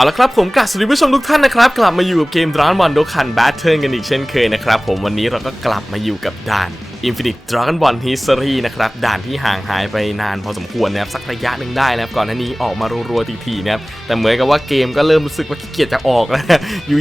เอาละครับผมกลับสวัสดีผู้ชมทุกท่านนะครับ กลับมาอยู่กับเกมดรานวันโดคันแบทเทิลกันอีกเช่นเคยนะครับ ผมวันนี้เราก็กลับมาอยู่กับด่าน Infinite Dragon Ball History นะครับ ด่านที่ห่างหายไปนานพอสมควรนะครับ สักระยะหนึ่งได้นะครับ ก่อนหน้านี้ออกมารัวๆทีๆนะครับ แต่เหมือนกับว่าเกมก็เริ่มรู้สึกว่าขี้เกียจจะออกแล้ว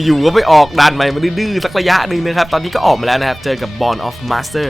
อยู่ๆก็ไม่ออกด่านใหม่มาดื้อๆสักระยะหนึ่งนะครับ ตอนนี้ก็ออกมาแล้วนะครับ เจอกับ b o n of Master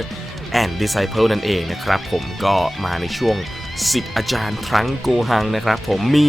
and Disciple นั่นเองนะครับ ผมก็มาในช่วงสิทธิ์อาจารย์ทรังโกหังนะครับ ผมมี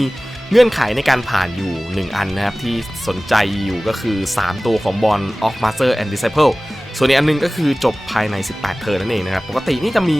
เงื่อนไขในการผ่านอยู่ 1 อันนะครับ ที่สนใจอยู่ก็คือ 3 ตัวของบอล of Master and Disciple ส่วนอีกอันหนึงก็คือจบภายใน 18 เทิร์นนั่นเองนะครับ ปกตินี่จะมี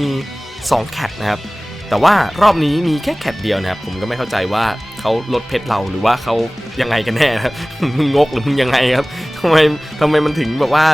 2 แคทนะครับ แต่ว่ารอบนี้มีแค่แคทเดียวนะครับ ผมก็ไม่เข้าใจว่าเขาลดเพชรเราหรือว่าเขายังไงกันแน่นะครับมึงงกหรือมึงยังไงครับทำไมทำไมมันถึงแบบว่า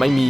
ไม่มี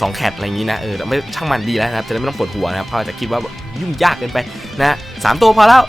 สองแคทอะไรอย่างนี้นะเออแต่ไม่ช่างมันดีแล้วนะครับจะได้ไม่ต้องปวดหัวนะครับเพราะจะคิดว่ายุ่งยากเกินไปนะสามตัวพอแล้ว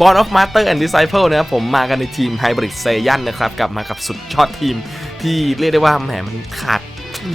b o r n of Master and Disciple นะครับผมมากันในทีม Hybrid s a y a n นะครับกลับมากับสุดยอดทีมที่เรียกได้ว่าแหมมันขาด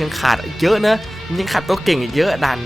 ยังขาดเยอะนะยังขาดตัวเก่งอีกเยอะด่าน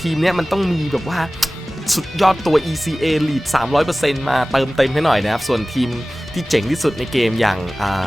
ทีมเนี้ยมันต้องมีแบบว่าสุดยอดตัว ECA Lead 300%มาเติมเต็มให้หน่อยนะครับ ส่วนทีมที่เจ๋งที่สุดในเกมอย่างอ่า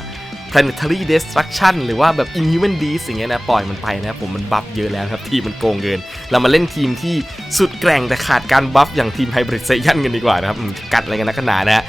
planetary destruction หรือว่าแบบ inhuman beast อย่างเงี้ยนะ ปล่อยมันไปนะผมมันบัฟเยอะแล้วครับทีมมันโกงเกิน เรามาเล่นทีมที่สุดแกร่งแต่ขาดการบัฟอย่างทีม hybrid s a y a n กันดีกว่านะครับกัดอะไรกันนักหนานะฮะ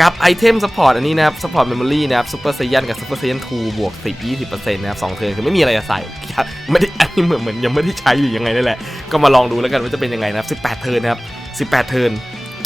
กับไอเทม support อันนี้นะครับ support memory นะครับ super saiyan กับ super saiyan 2บวก 10 20%นะครับ2เทิร์นคือไม่มีอะไรจะใส่ไม่ได้อันนี้เหมือนเหมือนยังไม่ได้ใช้หรือยังไงนั่นแหละ ก็มาลองดูแล้วกันว่าจะเป็นยังไงนะครับ 18 เทิร์นนะครับ 18 เทิร์น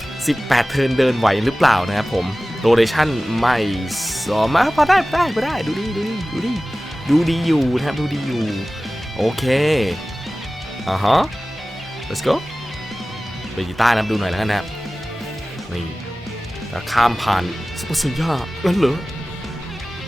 18 เทิร์นเดินไหวหรือเปล่านะครับผม โรเ t ชั่นไม่สอมาพอได้พอได้พอได้ดูดีดูดีดูดีดูดีอยู่นะครับดูดีอยู่ โอเคอ่าฮะ let's go เบจิต้านะครับดูหน่อยแล้วกันนะครับนี่ข้ามผ่านซุปเปอร์เซนย่างั้นเหรอ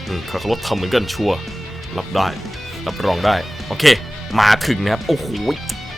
อืมข้าเคารพทำเหมือนกันชัวรับได้ รับรองได้ โอเค มาถึงนะครับ โอ้โห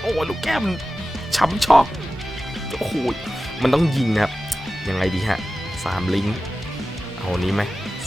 โอ้โหลูกแก้มช้ำชอกโอ้โหมันต้องยิงนะครับ ยังไงดีฮะ สามลิงก์เอาอันนี้ไหม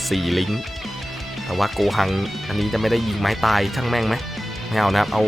สี่ลิงก์แต่ว่าโกหังอันนี้จะไม่ได้ยิงไม้ตายช่างแม่งไหมไม่เอานะครับเอา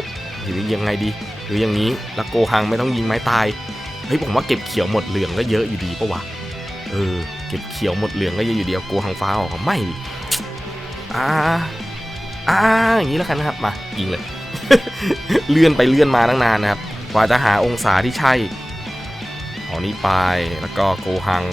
หรือยังไงดี หรืออย่างนี้แล้วโกหังไม่ต้องยิงไม้ตายเฮ้ยผมว่าเก็บเขียวหมดเหลืองก็เยอะอยู่ดีปะวะเออเก็บเขียวหมดเหลืองก็เยอะอยู่ดีเอาโกหังฟ้าออกไม่ดิอ่าอ่าอย่างนี้แล้วกันนะครับมายิงเลย เลื่อนไปเลื่อนมาตั้งนานนะครับกว่าจะหาองศาที่ใช่เอานี้ไปแล้วก็โกหัง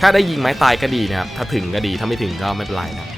ถ้าได้ยิงไม้ตายก็ดีนะครับ ถ้าถึงก็ดี ถ้าไม่ถึงก็ไม่เป็นไรนะ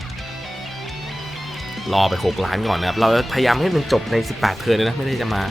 รอไป 6 ล้านก่อนนะครับ เราพยายามให้มันจบใน 18 เทิร์นเลยนะ ไม่ได้จะมา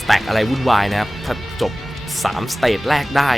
สแต็กอะไรวุ่นวายนะครับ ถ้าจบ 3 สเตจแรกได้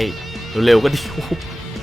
เร็วๆก็ดี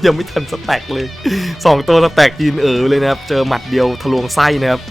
ยังไม่ทันสแต็กเลย 2 ตัวสแต็กยืนเออเลยนะครับ เจอหมัดเดียวทะลวงไส้นะครับ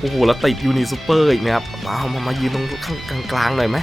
โอ้โห แล้วติดยูนิซูเปอร์อีกนะครับเอามามายืนตรงข้างกลางๆหน่อยไหม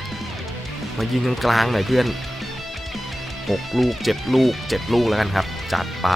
มายืนกลางๆหน่อยเพื่อน 6 ลูก 7 ลูก 7 ลูกแล้วกันครับ จัดไป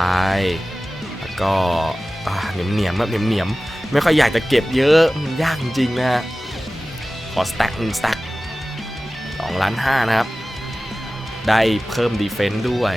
แล้วก็เหนียมเหนียมแบบเหนียมเหนียมไม่ค่อยอยากจะเก็บเยอะมันยากจริงๆนะขอสแต็กหนึ่งสแต็กสองล้านห้านะครับ ได้เพิ่มดีเฟนต์ด้วย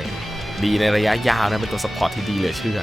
ดีในระยะยาวนะเป็นตัวสปอร์ตที่ดีเหลือเชื่อ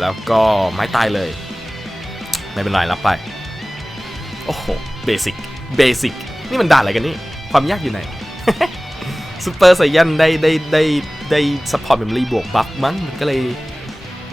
แล้วก็ไม้ตายเลย ไม่เป็นไรรับไป โอ้โห เบสิก เบสิก นี่มันด่าอะไรกันนี่ ความยากอยู่ไหน ซูเปอร์ไซยันได้ได้ได้ได้ซัพพอร์ตเมมโมรี่บวกบัฟมั้งมันก็เลย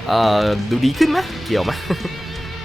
เอ่อดูดีขึ้นไหมเกี่ยวไหม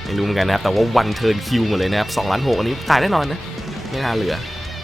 ไม่รู้เหมือนกันนะครับ แต่ว่าวันเทิร์นคิวหมดเลยนะครับ2ล้านหกอันนี้ตายแน่นอนนะ ไม่น่าเหลือ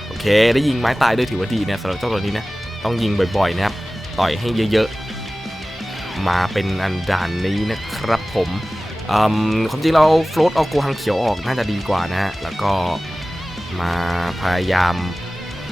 โอเค ได้ยิงไม้ตายด้วยถือว่าดีนะสำหรับเจ้าตัวนี้นะ ต้องยิงบ่อยๆนะครับ ต่อยให้เยอะๆ มาเป็นอันดานนี้นะครับผมอืมความจริงเราโฟลตเอาโกหังเขียวออกน่าจะดีกว่านะฮะ แล้วก็มาพยายาม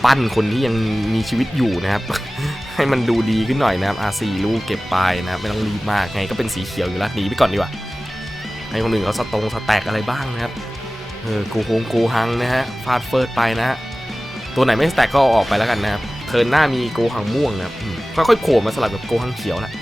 ปั้นคนที่ยังมีชีวิตอยู่นะครับ ให้มันดูดีขึ้นหน่อยนะครับ R4 ลูกเก็บไปนะครับไม่ต้องรีบมากไงก็เป็นสีเขียวอยู่แล้วหนีไปก่อนดีกว่า ให้คนอื่นเขาสตรงสแต็กอะไรบ้างนะครับเออกูฮงกูฮังนะฮะฟาดเฟิร์ดไปนะฮะตัวไหนไม่สแต็กก็เอาออกไปแล้วกันนะครับเทิร์นหน้ามีโกหังม่วงนะครับค่อยๆโผล่มาสลับกับโกหังเขียวแหละ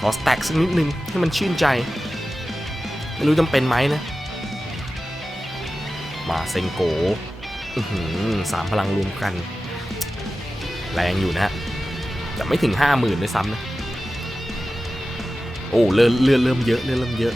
ขอสแต็กสักนิดนึงให้มันชื่นใจไม่รู้จำเป็นไหมนะ มาเซงโก สามพลังรวมกัน แรงอยู่นะฮะแต่ไม่ถึงห้าหมื่นด้วยซ้ำนะ โอ้เลื่อนเลื่อนเริ่มเยอะเลื่อนเริ่มเยอะ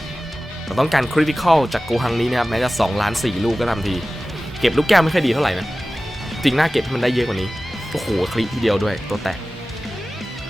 เราต้องการคริติคอลจากโกหังนี้นะครับแม้จะ2ล้าน4ลูกก็ตามที เก็บลูกแก้วไม่ค่อยดีเท่าไหร่นะ จริงหน่าเก็บให้มันได้เยอะกว่านี้ โอ้โหคลิทีเดียวด้วยตัวแตก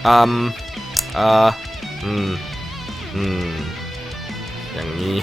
อืมเอ่ออืมอืมอย่างนี้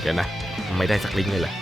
เดี๋ยวนะ ไม่ได้สักลิงเลยเหรอ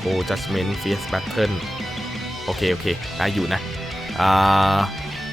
Co Judgment Fierce Battle โอเคโอเคได้อยู่นะอ่า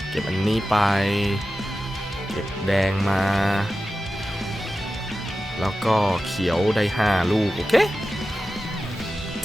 เก็บอันนี้ไป เก็บแดงมา แล้วก็เขียวได้ 5 ลูก โอเค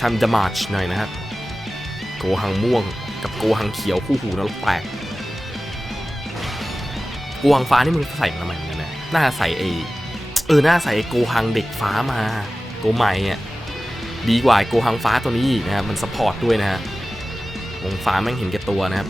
ทำดามาชหน่อยนะครับโกหังม่วงกับโกหังเขียวคู่หูนรกแตกโกหังฟ้านี่มึงใส่มาทำไมเหมือนกันนะน่าใส่ไอเออน่าใส่โกหังเด็กฟ้ามาตัวใหม่อะดีกว่าโกหังฟ้าตัวนี้อีกนะครับมันซัพพอร์ตด้วยนะฮะว งฟ้าแม่งเห็นแก่ตัวนะครับ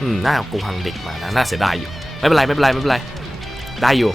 อืม น่าเอาโกหังเด็กมานะ น่าเสียดายอยู่ ไม่เป็นไรไม่เป็นไรไม่เป็นไร ได้อยู่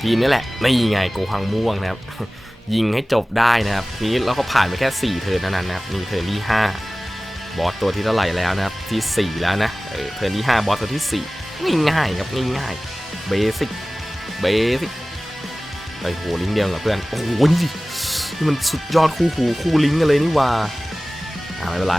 ทีมนี้แหละ นี่ไงโกหังม่วงนะครับ ยิงให้จบได้นะครับ ทีนี้เราก็ผ่านไปแค่ 4 เทิร์นเท่านั้นนะครับ นี่เทิร์นที่ 5 บอสตัวที่เท่าไหร่แล้วนะครับ ที่ 4 แล้วนะ เออ เทิร์นที่ 5 บอสตัวที่ 4 ง่ายๆครับง่ายๆเบสิก เบสิกไอ้โหลิงเดียวกับเพื่อน โอ้โหนี่ดิ นี่มันสุดยอดคู่หูคู่ลิงก์กันเลยนี่ว่าอ่าไม่เป็นไร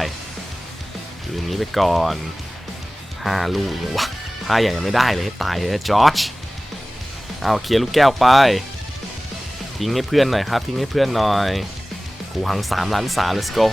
อยู่อย่างนี้ไปก่อน5ลูกอย่างวะถ้าอย่างยังไม่ได้เลยให้ตายเลยจอร์จเอาเคลียร์ลูกแก้วไป ทิ้งให้เพื่อนหน่อยครับ ทิ้งให้เพื่อนหน่อยกูหัง3ล้าน3 let's go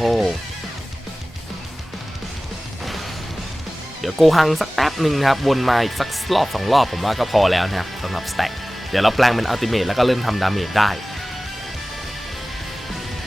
เดี๋ยวโกหังสักแป๊บหนึ่งครับ วนมาอีกสักรอบสองรอบผมว่าก็พอแล้วนะครับสำหรับสแต็กเดี๋ยวเราแปลงเป็นอัลติเมทแล้วก็เริ่มทำดาเมจได้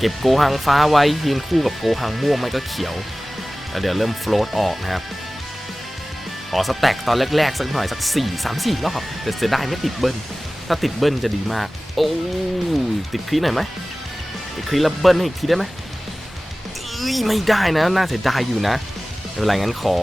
เก็บโกหังฟ้าไว้ยืนคู่กับโกหังม่วงไม่ก็เขียวแล้วเดี๋ยวเริ่มโฟลตออกนะครับ ขอสแต็กตอนแรกๆ สักหน่อยสัก 4 3 4รอบแต่เสียดายไม่ติดเบิ้ล ถ้าติดเบิ้ลจะดีมาก โอ้ติดคลิหน่อยไหมติดคลิแล้วเบิ้ลให้อีกทีได้ไหมไม่ได้นะ น่าเสียดายอยู่นะไม่เป็นไรงั้นขอ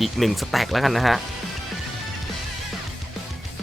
อีกหนึ่งสแต็กแล้วกันนะฮะ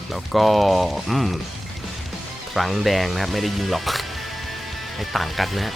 แล้วก็ อืมครั้งแดงนะครับ ไม่ได้ยิงหรอก ให้ต่างกันนะ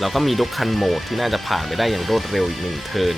เราก็มีดกคันโหมดที่น่าจะผ่านไปได้อย่างรวดเร็วอีกหนึ่งเทิร์น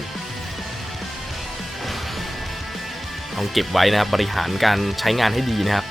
ต้องเก็บไว้นะครับบริหารการใช้งานให้ดีนะครับ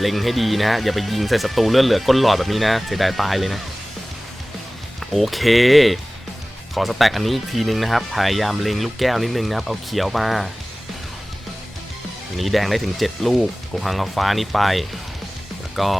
เล็งให้ดีนะฮะอย่าไปยิงใส่ศัตรูเลือดเหลือก้นหลอดแบบนี้นะเสียดายตายเลยนะ โอเค ขอสแต็กอันนี้อีกทีนึงนะครับ พยายามเล็งลูกแก้วนิดนึงนะครับเอาเขียวมาอันนี้แดงได้ถึง 7 ลูกกูพังเอาฟ้านี้ไป แล้วก็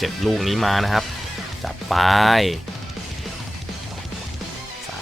7 ลูกนี้มานะครับ จับไป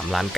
3ล้าน9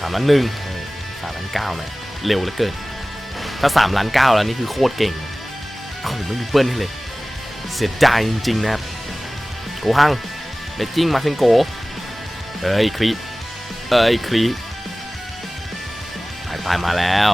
3ล้าน1 3ล้าน9นะเร็วเหลือเกิน ถ้า 3 ล้าน9แล้วนี่คือโคตรเก่งเอ้าไม่มีเปิ้ลให้เลย เสียดายจริง ๆ นะครับ โกหังเลจิ้งมาเซนโก เอ้ยครีเอ้ยครีตายตายมาแล้ว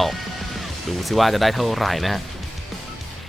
ดูซิว่าจะได้เท่าไหร่นะฮะ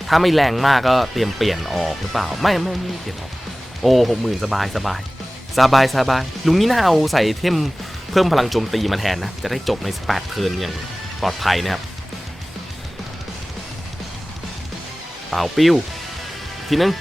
ถ้าไม่แรงมากก็เตรียมเปลี่ยนออกหรือเปล่า ไม่ไม่ไม่เปลี่ยนออก โอ้หกหมื่นสบายสบายสบายสบายลุงนี่น่าเอาใส่เทมเพิ่มพลังโจมตีมาแทนนะ จะได้จบใน8เทิร์นอย่างปลอดภัยนะครับ เป่าปิ้วอีกทีนึง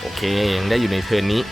โอเค ยังได้อยู่ในเทิร์นนี้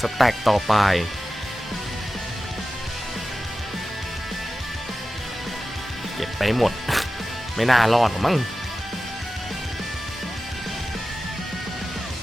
สแต็กต่อไปเก็บไปหมด ไม่น่ารอดหรอมั้ง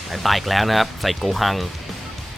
ตายตายอีกแล้วนะครับ ใส่โกหัง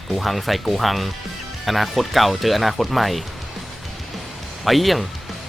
โกหังใส่โกหัง อนาคตเก่าเจออนาคตใหม่ไปยี่ยง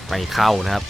ไม่เข้านะครับ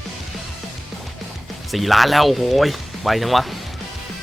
สี่ล้านแล้ว โอ้โหยไวจังวะ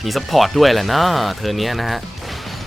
มีซัพพอร์ตด้วยแหละนะเธอเนี้ยนะฮะ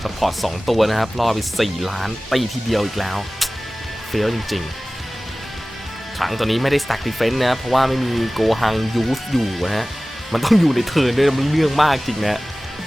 ซัพพอร์ต2ตัวนะครับรอไป4ล้านตีทีเดียวอีกแล้ว เฟี้ยวจริง ๆ ถังตัวนี้ไม่ได้ stack defense นะ เพราะว่าไม่มีโกฮังยูสอยู่นะฮะ มันต้องอยู่ในเทิร์นด้วยมันเรื่องมากจริงนะ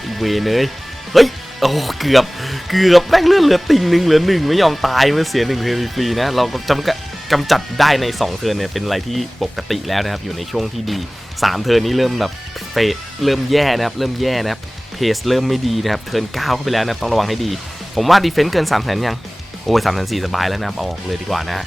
อีเวเนยเฮ้ย โอ้ เกือบ เกือบแม่งเลือดเหลือติ่งหนึ่งเหลือหนึ่งไม่ยอมตายเมื่อเสียหนึ่งเทิร์นฟรีนะ เราก็จำกัดกำจัดได้ใน 2 เทิร์นเนี่ยเป็นอะไรที่ปกติแล้วนะครับ อยู่ในช่วงที่ดี 3 เทิร์นนี้เริ่มแบบเฟะเริ่มแย่นะครับ เริ่มแย่นะครับ เพสเริ่มไม่ดีนะครับ เทิร์น9เข้าไปแล้วนะต้องระวังให้ดี ผมว่าดีเฟนส์เกิน3ามแสนยัง โอ้ยสามแสนสี่สบายแล้วนะครับออกเลยดีกว่านะ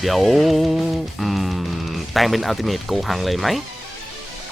เดี๋ยวแต่งเป็นอัลติเม e โกหังเลยไหม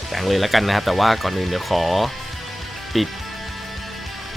แต่งเลยแล้วกันนะครับ แต่ว่าก่อนอื่นเดี๋ยวขอปิด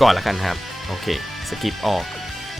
ก่อนแล้วกันครับ โอเค สกิปออก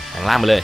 แต่งล่างมาเลย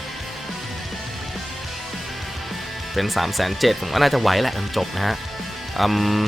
เป็น3ามแสนเจ็ดผมว่าน่าจะไหวแหละจนจบนะฮะอืม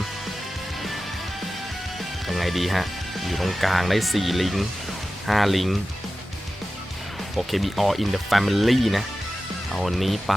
ยังไงดีฮะ อยู่ตรงกลางได้ 4 ลิงก์5ลิงก์โอเค be all in the family นะ เอาอันนี้ไป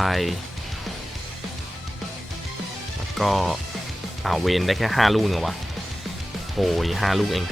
ก็อ้าวเวนได้แค่ห้าลูกเอวะโอ้ยห้าลูกเอง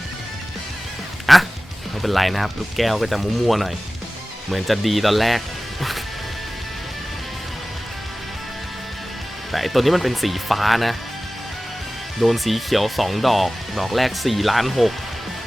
อะไม่เป็นไรนะครับ ลูกแก้วก็จะมั่วๆหน่อย เหมือนจะดีตอนแรก แต่ไอตัวนี้มันเป็นสีฟ้านะ โดนสีเขียว 2 ดอก ดอกแรก4ล้าน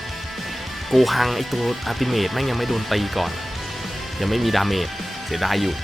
6โกฮังไอตัวอัลติเมทแม่งยังไม่โดนตีก่อน ยังไม่มีดาเมจเสียดายอยู่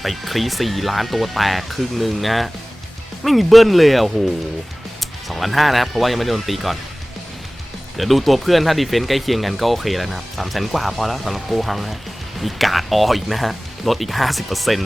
ไปครีสี่ล้านตัวแตกครึ่งหนึ่งนะ ไม่มีเบิ้ลเลยอะโอ้โหสองล้านห้านะครับ เพราะว่ายังไม่โดนตีก่อน เดี๋ยวดูตัวเพื่อนถ้าดีเฟนซ์ใกล้เคียงกันก็โอเคแล้วนะครับสามแสนกว่าพอแล้วสำหรับโกฮังนะมีกาดอออีกนะฮะลดอีก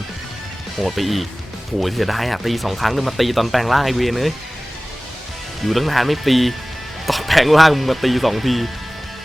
50%โหดไปอีกโหเสียดายอะตีสองครั้งเลยมาตีตอนแปลงร่างไอเวนเลยอยู่ตั้งนานไม่ตีตอนแปลงร่างมึงมาตีสองที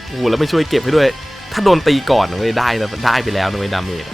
โอ้โหแล้วไม่ช่วยเก็บให้ด้วย ถ้าโดนตีก่อนนะเว้ยได้แล้วได้ไปแล้วนะเว้ยดาเมจ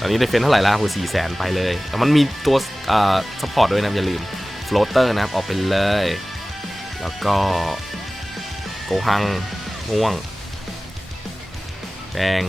ตอนนี้ได้เฟนเท่าไหร่ละโหสี่แสนไปเลยแต่มันมีตัว อ่อซัพพอร์ตด้วยนะอย่าลืมโฟลเตอร์นะครับออกไปเลย แล้วก็โกฮังม่วงแดง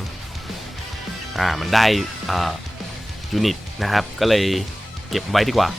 อ่ามันได้อ่ายูนิตนะครับ ก็เลยเก็บไว้ดีกว่า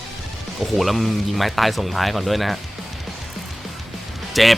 โอ้โห แล้วมึงยิงไม้ตายส่งท้ายก่อนด้วยนะฮะเจ็บ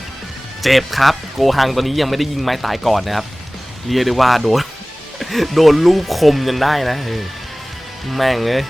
เจ็บครับ โกฮังตัวนี้ยังไม่ได้ยิงไม้ตายก่อนนะครับ เรียกได้ว่าโดน โดนลูกคมจนได้นะแม่งเลย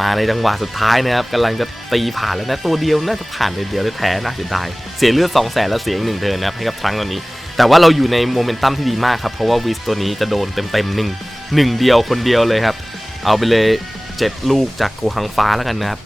มาในจังหวะสุดท้ายนะครับกำลังจะตีผ่านแล้วนะตัวเดียวน่าจะผ่านเลยเดียวแท้น่าเสียดายเสียเลือด2 0 0แสนแล้วเสียอีกหนึ่งเทินนะครับให้กับทรังตัวนี้ แต่ว่าเราอยู่ในโมเมนตัมที่ดีมากครับเพราะว่าวิสตัวนี้จะโดนเต็มๆหนึ่งหนึ่งเดียวคนเดียวเลยครับเอาไปเลย 7 ลูกจากโกหังฟ้าแล้วกันนะครับ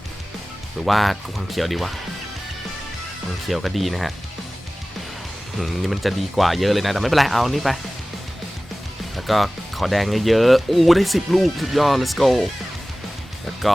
หรือว่าโกหังเขียวดีวะโกหังเขียวก็ดีนะฮะนี่มันจะดีกว่าเยอะเลยนะแต่ไม่เป็นไรเอานี่ไป แล้วก็ขอแดงเยอะๆโอ้ได้ 10 ลูกสุดยอด let's go แล้วก็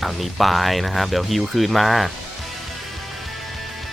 เอานี้ไปนะครับ เดี๋ยวฮิวคืนมา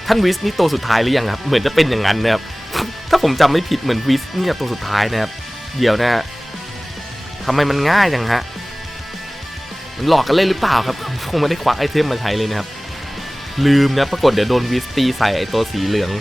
ท่านวิสนี่ตัวสุดท้ายหรือยังครับ เหมือนจะเป็นอย่างนั้นนะครับ ถ้าผมจำไม่ผิดเหมือนวิสเนี่ยตัวสุดท้ายนะครับ เดี๋ยวนะฮะทำไมมันง่ายจังฮะ มันหลอกกันเล่นหรือเปล่าครับ คงไม่ได้ควักไอเทมมาใช้เลยนะครับ ลืมนะปรากฏเดี๋ยวโดนวิสตีใส่ไอตัวสีเหลือง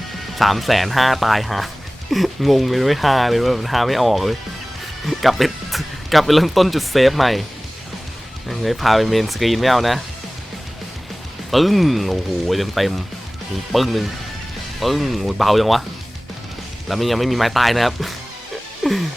สามแสนห้าตายหางงเลยไม่ฮาเลยว่ามันฮาไม่ออกเลย กลับไปกลับไปเริ่มต้นจุดเซฟใหม่ เฮ้ยพาไปเมนสกรีนไม่เอานะ ปึ้ง โอ้โหเต็มเต็มมีปึ้งหนึ่งปึ้งโอ้ยเบาจังวะ แล้วมันยังไม่มีไม้ตายนะครับ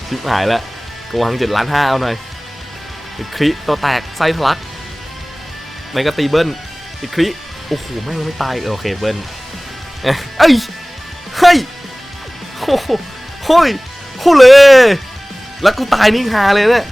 ชิบหายแล้วกวังเจ็ดล้านห้าเอาหน่อยติดคริตัวแตกไส้ทะลักในกระตีเบิ้ลติดคริโอ้โหแม่งไม่ตายเออโอเคเบิ้ลเอ้ยเฮ้ยโอ้โหโฮ้ยโหเลยแล้วกูตายนิ่งฮาเลยเนี่ย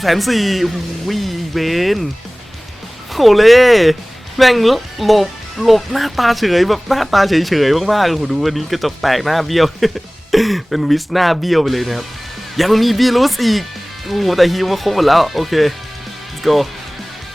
แสนสี่โอ้โหเวนโหเล่แม่งหลบหลบหน้าตาเฉยแบบหน้าตาเฉยๆมากๆโอ้โหดูวันนี้กระจกแตกหน้าเบี้ยว เป็นวิสหน้าเบี้ยวไปเลยนะครับ ยังมีบีรุสอีกโอ้แต่ฮิวมาครบหมดแล้ว โอเค let's go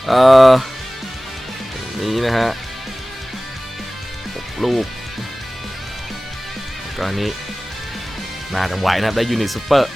เอ่ออย่างนี้นะฮะหกลูกก็อันนี้ น่าจะไหวนะครับ ได้ยูนิตซูเปอร์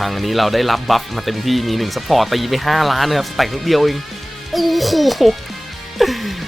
พังอันนี้เราได้รับบัฟมาเต็มที่มีหนึ่งซัพพอร์ตตีไป 5 ล้านนะครับสแต็กนิดเดียวเองโอ้โห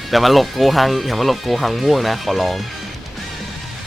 แต่มาหลบโกฮังอย่ามาหลบโกฮังม่วงนะ ขอร้อง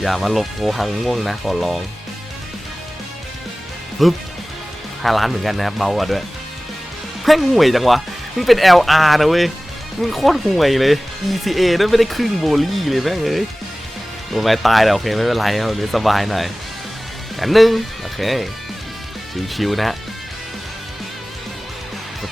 อย่ามาหลบโกฮังม่วงนะ ขอร้องปึ๊บห้าล้านเหมือนกันนะครับเบากว่าด้วยแม่งห่วยจังวะมึงเป็น LR นะเว้ยมึงโคตรห่วยเลย ECA ด้วยไม่ได้ครึ่งโบลี่เลยแม่งเอ้ยโดนไม้ตายแต่โอเคไม่เป็นไรครับวันนี้สบายหน่อยอันหนึ่งโอเค ชิวๆนะฮะ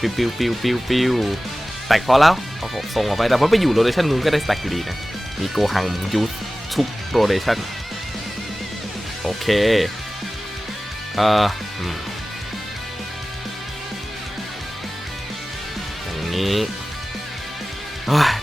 ปิวปิวปิวปิวปิวแตกพอแล้วเอาส่งออกไปแต่ว่าไปอยู่โรเดชันนู้นก็ได้สแต็กอยู่ดีนะ มีโกหังยูทุกโรเดชันโอเค เอ่ออย่างนี้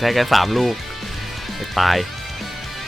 ได้กันสามลูกไม่ตาย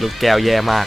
ลูกแก้วแย่มาก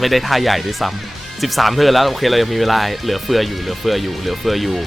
ไม่ได้ท่าใหญ่ด้วยซ้ำ สิบสามเทิร์นแล้วโอเคเรายังมีเวลาเหลือเฟืออยู่เหลือเฟืออยู่เหลือเฟืออยู่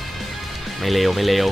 ไม่เร็วไม่เร็ว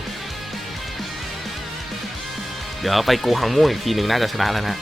เดี๋ยวไปโกหังม่วงอีกทีหนึ่งน่าจะชนะแล้วนะ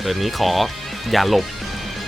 เดี๋ยวนี้ขออย่าหลบ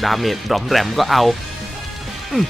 ดาเมจรอมแรมก็เอาอม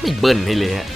ไม่เบิ้ลให้เลยฮะ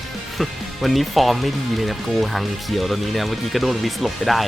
วันนี้ฟอร์มไม่ดีเลยนะโกหังเขียวตัวนี้เนี่ยเมื่อกี้ก็โดนวิสหลบไปได้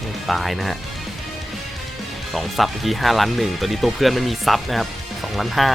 ไม่ตายนะฮะสองซับเมื่อกี้ห้าล้านหนึ่งตัวนี้ตัวเพื่อนไม่มีซับนะครับสองล้านห้า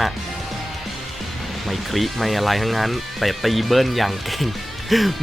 ไม่คลิไม่อะไรทั้งนั้น แต่ตีเบิ้ลอย่างเก่ง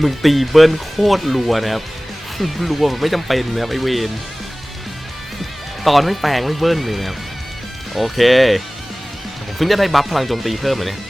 มึงตีเบิ้ลโคตรรัวนะครับรัวแบบไม่จำเป็นนะครับไอเวนตอนไม่แปลงไม่เบิ้ลเลยนะครับโอเคผมเพิ่งจะได้บัฟพลังโจมตีเพิ่มเลยเนี่ย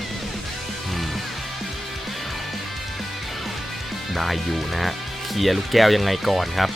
ได้อยู่นะฮะเคลียร์ลูกแก้วยังไงก่อนครับ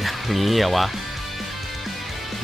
อย่างนี้เหรอวะ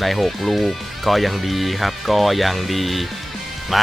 ได้6ลูกก็ยังดีครับ ก็ยังดี มา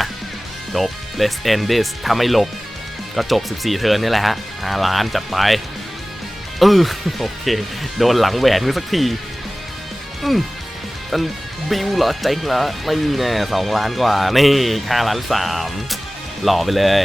จบ let's end this ถ้าไม่หลบก็จบ 14 เทิร์นนี่แหละฮะ5ล้านจัดไป เออโอเค โดนหลังแหวนมือสักที อืมมันบิวเหรอ เจ๊งเหรอไม่แน่สองล้านกว่า นี่5ล้านสามหล่อไปเลย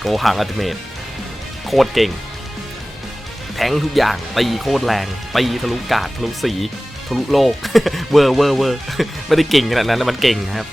โกหังอัลติเมทโคตรเก่ง แทงทุกอย่างตีโคตรแรงตีทะลุกาดทะลุสี ทะลุโลก เวอร์เวอร์เวอร์ไม่ได้เก่งขนาดนั้นแต่มันเก่งนะครับ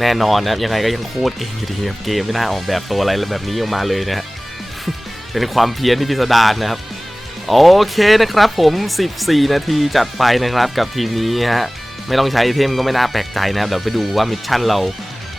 แน่นอนนะครับยังไงก็ยังโคตรเก่งอยู่ดีครับเกมไม่น่าออกแบบตัวอะไรแบบนี้ออกมาเลยนะฮะเป็นความเพี้ยนที่พิสดารนะครับ โอเคนะครับผม 14 นาทีจัดไปนะครับกับทีมนี้ฮะไม่ต้องใช้ไอเทมก็ไม่น่าแปลกใจนะครับเดี๋ยวไปดูว่ามิชชั่นเรา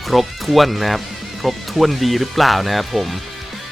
ครบถ้วนนะครับครบถ้วนดีหรือเปล่านะครับผม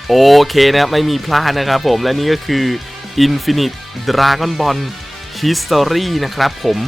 โอเคนะครับไม่มีพลาดนะครับผมและนี่ก็คือ Infinite Dragon Ball History นะครับผม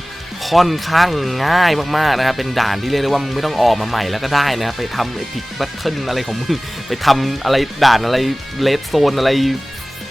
ค่อนข้างง่ายมากๆนะครับ เป็นด่านที่เรียกได้ว่ามึงไม่ต้องออกมาใหม่แล้วก็ได้นะครับ ไปทำ Epic Battle อะไรของมึง ไปทำอะไรด่านอะไรเลดโซนอะไร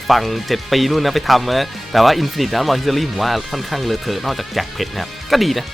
ฝั่ง 7 ปีนู่นนะไปทำนะ แต่ว่า Infinite Dragon Ball History ผมว่าค่อนข้างเลอะเทอะนอกจากแจกเพชรนะครับก็ดีนะ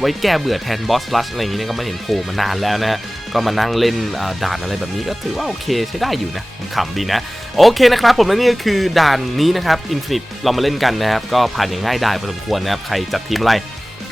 ไว้แก้เบื่อแทนบอสลัชอะไรอย่างงี้ยก็ไม่เห็นโผล่มานานแล้วนะก็มานั่งเล่นด่านอะไรแบบนี้ก็ถือว่าโอเคใช้ได้อยู่นะผมขำดีนะ โอเคนะครับผมและนี่ก็คือด่านนี้นะครับ Infinite เรามาเล่นกันนะครับ ก็ผ่านอย่างง่ายดายพอสมควรนะครับ ใครจัดทีมอะไร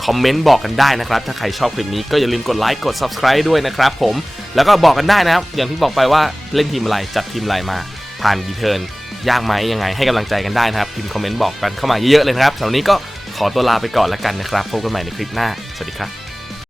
คอมเมนต์บอกกันได้นะครับ ถ้าใครชอบคลิปนี้ก็อย่าลืมกดไลค์กด subscribe ด้วยนะครับผมแล้วก็บอกกันได้นะครับ อย่างที่บอกไปว่าเล่นทีมอะไรจัดทีมอะไรมาผ่านดีเทิร์นยากไหมยังไงให้กำลังใจกันได้นะครับพิมพ์คอมเมนต์บอกกันเข้ามาเยอะๆเลยนะครับสำหรับนนี้ก็ขอตัวลาไปก่อนแล้วกันนะครับพบกันใหม่ในคลิปหน้า สวัสดีครับ